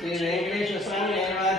श्री वेंकटेश्वर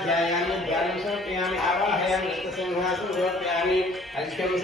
ध्यायामि ध्यानं समर्पयामि आवाहयामि रक्तसिंहासं समर्पयामि अर्घ्यं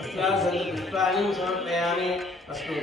వస్త్రార్థం పుష్పాన్ని సమర్పయామి అస్తు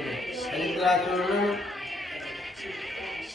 హరిద్రాచూర్ణం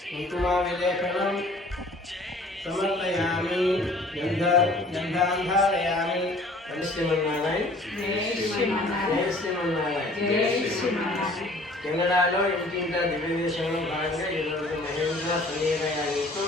కుంకుమావిలేఖనం సమర్పయామి గంధ గంధాంధారయామి శ్రీమన్నారాయణ జయ శ్రీమన్నారాయణ కెనడాలో ఇంటింట దివ్యదేశంలో భాగంగా ఈరోజు మహేంద్ర సమీరయానికి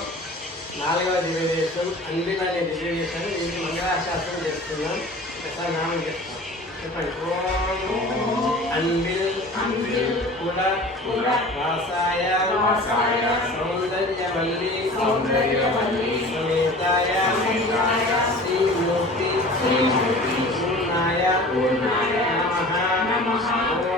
నాలుగవ దివ్యదేశం అందిన అనే దివ్యదేశాన్ని దీనికి మంగళాశాస్త్రం చేస్తున్నాం ఒకసారి నామం చేస్తాం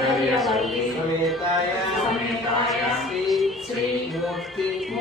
Yeah, yeah, yeah.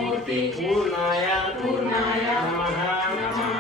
మూర్తి మూర్తి పూర్ణాయ పూర్ణాయ నమః నమః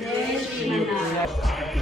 జయ శ్రీమన్నారాయణ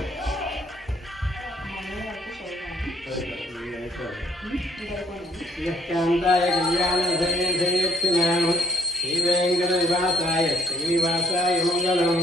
యశాంతాయ కళ్యాణధయేక్షణాం శ్రీవేంకటనివాసాయ శ్రీనివాసాయ మంగళం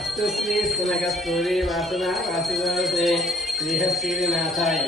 అస్తు శ్రీ స్తనకస్తూరి వాసనా వాసివాసే శ్రీహశ్రీనాథాయ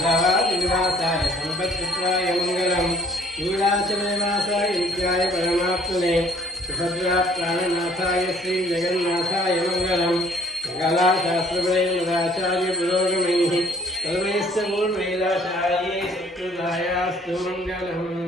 अलवादिवासाय संपत्तित्वाय मङ्गलम्। लीलाचलेवासाय विद्याय परमात्मने, सुभद्राप्राणनाथाय श्रीजगन्नाथाय मङ्गलम्। सकलाशास्त्रप्रयोगाचार्य पुरोगमैः, सर्वैश्च पूर्वैराचार्ये सुकृतायास्तु मङ्गलम्।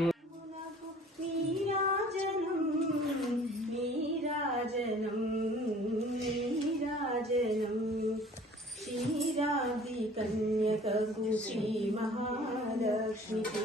క్షీరాది శ్రీ మహాలక్ష్మికి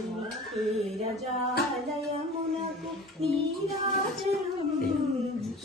నీరజాలయమునకు నీరాజనం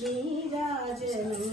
నీరాజనం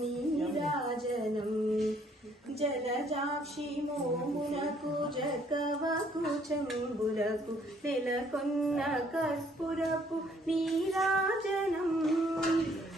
నీరాజనం జలజాక్షి మోమునకు జగవకు చెంబులకు నెలకొన్న కర్పురపు నీరాజనం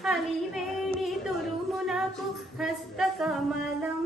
హలివేణి తురుమునకు హస్తకమలం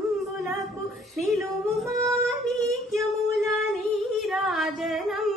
నిలువు మాణిక్యముల నీరాజనం.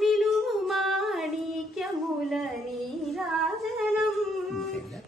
నిలువు మాణిక్యముల నీరాజనం.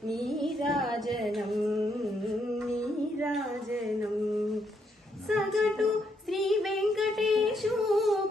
నీరాజనం నీరాజనం. సగటు శ్రీ వెంకటేశు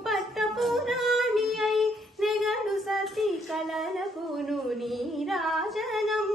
పట్టపురాణి అయి నెగడు సతి కలలకును నీరాజనం.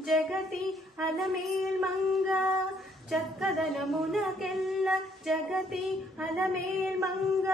జగతి అలమేల్ చక్కదనమునకెల్ల జగతి అలమేల్మంగ.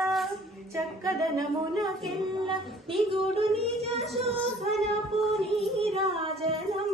చక్కదనమునకెల్ల నిగుడు నిజ శోభనపు నీరాజనం.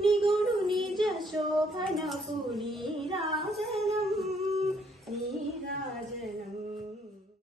నిగుడు నిజ శోభనపు